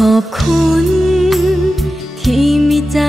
ขอบคุณ ที่มีใจ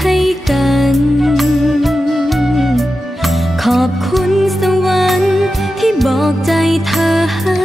ให้กัน ขอบคุณสวรรค์ที่บอกใจเธอให้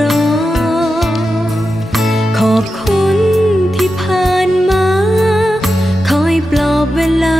รอ ขอบคุณที่ผ่านมา คอยปลอบเวลา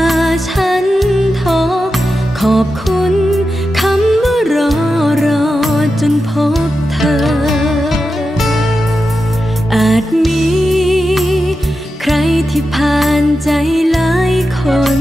ฉันท้อขอบคุณ ใจหลายคน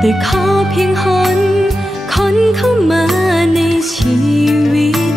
แต่ขอเพียงหนคนเข้ามาในชีวิต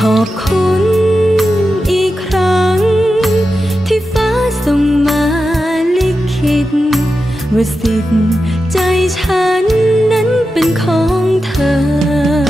ขอบคุณอีกครั้ง ที่ฟ้าส่งมาลิขิตว่าสิทธิ์ใจฉันนั้นเป็นของเธอ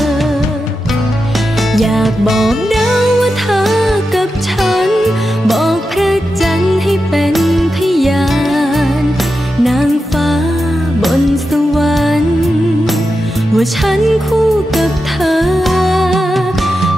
คู่กับเธอ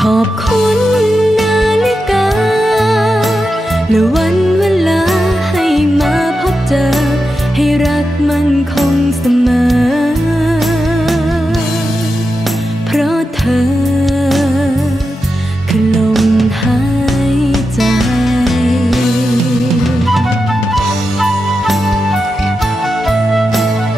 ขอบคุณนาฬิกหรือว่า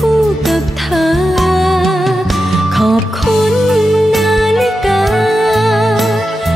คู่กับเธอ ขอบคุณนาฬิกา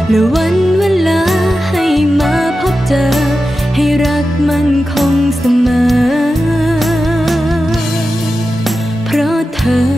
และวันเวลาให้มาพบเจอ ให้รักมันคงเสมอ เพราะเธอ